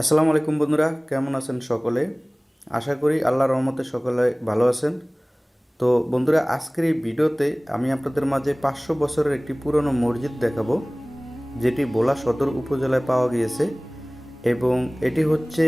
আসসালামু আলাইকুম বন্ধুরা, কেমন আছেন সকলে? আশা করি আল্লাহর রহমতে সকলে ভালো আছেন। তো বন্ধুরা, আজকের এই ভিডিওতে আমি আপনাদের মাঝে পাঁচশো বছরের একটি পুরনো মসজিদ দেখাবো, যেটি বোলা সদর উপজেলায় পাওয়া গিয়েছে এবং এটি হচ্ছে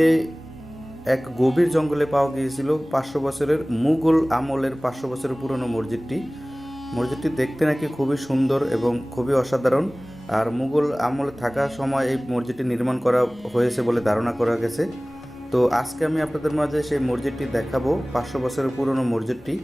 এক গভীর জঙ্গলে পাওয়া গিয়েছিল পাঁচশো বছরের মুঘল আমলের পাঁচশো বছরের পুরনো মসজিদটি। মসজিদটি দেখতে নাকি খুবই সুন্দর এবং খুবই অসাধারণ। আর মুঘল আমলে থাকার সময় এই মসজিদটি নির্মাণ করা হয়েছে বলে ধারণা করা গেছে। তো আজকে আমি আপনাদের মাঝে সেই মসজিদটি দেখাবো। পাঁচশো বছরের পুরনো মসজিদটি।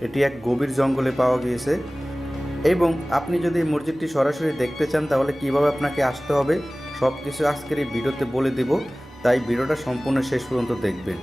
এটি এক গভীর জঙ্গলে পাওয়া গিয়েছে। এবং আপনি যদি এই মসজিদটি সরাসরি দেখতে চান, তাহলে কীভাবে আপনাকে আসতে হবে সব কিছু আজকের এই ভিডিওতে বলে দেব। তাই ভিডিওটা সম্পূর্ণ শেষ পর্যন্ত দেখবেন।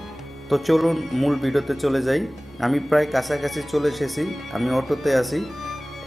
তো চলুন মূল ভিডিওতে চলে যাই। আমি প্রায় কাছাকাছি চলে এসেছি। আমি অটোতে আছি।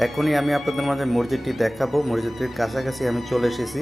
এখনই আমি আপনাদের মাঝে মসজিদটি দেখাবো। মসজিদটির কাছাকাছি আমি চলে এসেছি।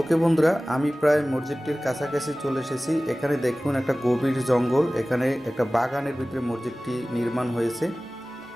ওকে বন্ধুরা, আমি প্রায় মসজিদটির কাছাকাছি চলে এসেছি। এখানে দেখুন একটা গভীর জঙ্গল। এখানে একটা বাগানের ভিতরে মসজিদটি নির্মাণ হয়েছে।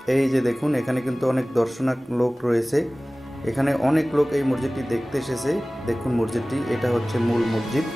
এই যে দেখুন, এখানে কিন্তু অনেক দর্শনাক লোক রয়েছে। এখানে অনেক লোক এই মসজিদটি দেখতে এসেছে। দেখুন মসজিদটি এটা হচ্ছে মূল মসজিদ।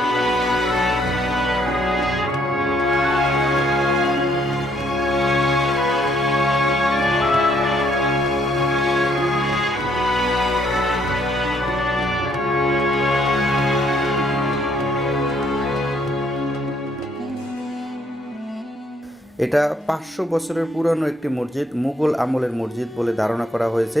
এটা পাঁচশো বছরের পুরানো একটি মসজিদ, মুঘল আমলের মসজিদ বলে ধারণা করা হয়েছে।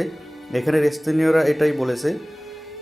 এখানের স্থানীয়রা এটাই বলেছে।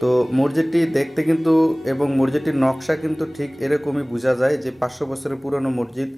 তো মসজিদটি দেখতে কিন্তু এবং মসজিদটির নকশা কিন্তু ঠিক এরকমই বোঝা যায় যে পাঁচশো বছরের পুরনো মসজিদ।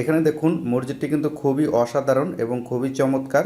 এখানে দেখুন, মসজিদটি কিন্তু খুবই অসাধারণ এবং খুবই চমৎকার।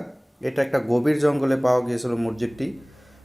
এটা একটা গভীর জঙ্গলে পাওয়া গিয়েছিল মসজিদটি।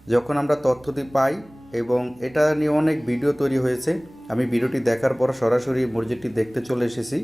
যখন আমরা তথ্যটি পাই এবং এটা নিয়ে অনেক ভিডিও তৈরি হয়েছে, আমি ভিডিওটি দেখার পর সরাসরি মসজিদটি দেখতে চলে এসেছি।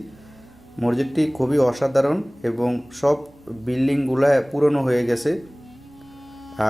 মসজিদটি খুবই অসাধারণ এবং সব বিল্ডিংগুলো পুরনো হয়ে গেছে।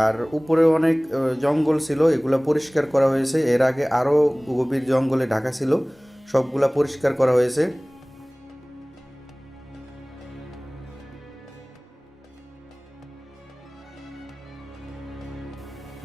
আর উপরে অনেক জঙ্গল ছিল, এগুলো পরিষ্কার করা হয়েছে। এর আগে আরও গভীর জঙ্গলে ঢাকা ছিল, সবগুলা পরিষ্কার করা হয়েছে।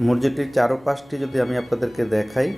মসজিদটির চারপাশটি যদি আমি আপনাদেরকে দেখাই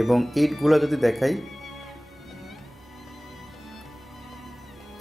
এবং ইটগুলো যদি দেখাই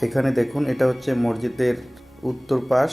এখানে দেখুন, এটা হচ্ছে মসজিদের উত্তর পাশ।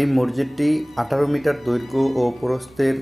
এই মসজিদটি আঠারো মিটার দৈর্ঘ্য ও প্রস্থের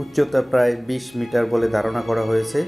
উচ্চতা প্রায় বিশ মিটার বলে ধারণা করা হয়েছে।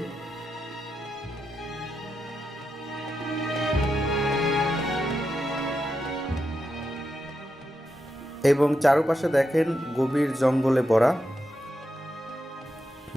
এবং চারপাশে দেখেন গভীর জঙ্গলে ভরা।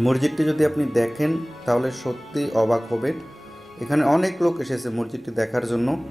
মসজিদটি যদি আপনি দেখেন, তাহলে সত্যি অবাক হবেন। এখানে অনেক লোক এসেছে মসজিদটি দেখার জন্য।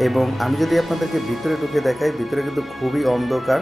এবং আমি যদি আপনাদেরকে ভিতরে ঢুকে দেখাই, ভিতরে কিন্তু খুবই অন্ধকার।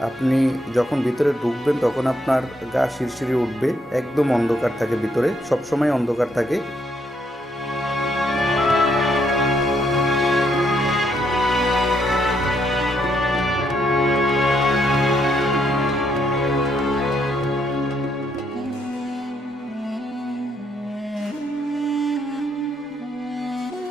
আপনি যখন ভিতরে ঢুকবেন, তখন আপনার গা শিরশিরে উঠবে। একদম অন্ধকার থাকে ভিতরে, সবসময় অন্ধকার থাকে।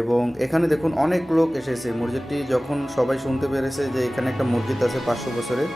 এবং এখানে দেখুন অনেক লোক এসেছে। মসজিদটি যখন সবাই শুনতে পেরেছে যে এখানে একটা মসজিদ আছে পাঁচশো বছরের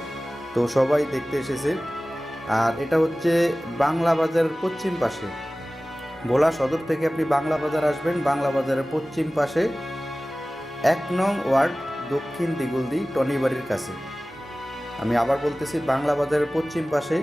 তো সবাই দেখতে এসেছে। আর এটা হচ্ছে বাংলা বাজারের পশ্চিম পাশে। ভোলা সদর থেকে আপনি বাংলা বাজার আসবেন। বাংলা বাজারের পশ্চিম পাশে এক নং ওয়ার্ড দক্ষিণ দিগুলদি টনিবাড়ির কাছে। আমি আবার বলতেছি, বাংলা বাজারের পশ্চিম পাশে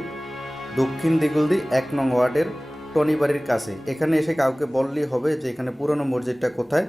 দক্ষিণ দিগুলদি এক নং ওয়ার্ডের টনিবাড়ির কাছে। এখানে এসে কাউকে বললেই হবে যে, এখানে পুরনো মসজিদটা কোথায়?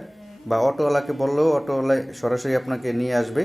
বা অটোওয়ালাকে বললেও অটোওয়ালায় সরাসরি আপনাকে নিয়ে আসবে।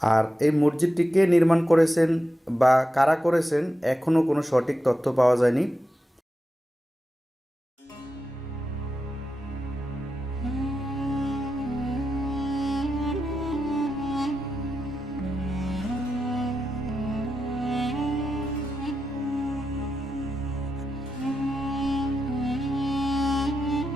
আর এই মসজিদটিকে নির্মাণ করেছেন বা কারা করেছেন এখনও কোনো সঠিক তথ্য পাওয়া যায়নি।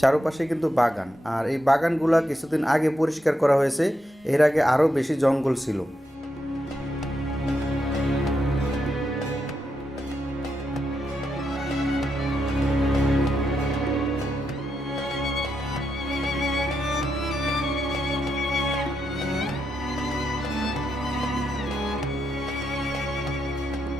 চারপাশে কিন্তু বাগান। আর এই বাগানগুলা কিছুদিন আগে পরিষ্কার করা হয়েছে। এর আগে আরও বেশি জঙ্গল ছিল।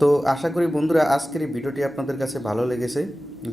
তো আশা করি বন্ধুরা আজকের এই ভিডিওটি আপনাদের কাছে ভালো লেগেছে।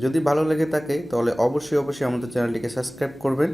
যদি ভালো লেগে থাকে, তাহলে অবশ্যই অবশ্যই আমাদের চ্যানেলটিকে সাবস্ক্রাইব করবেন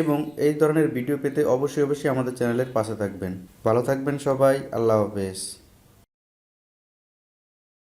এবং এই ধরনের ভিডিও পেতে অবশ্যই অবশ্যই আমাদের চ্যানেলের পাশে থাকবেন। ভালো থাকবেন সবাই, আল্লাহ হাফেজ।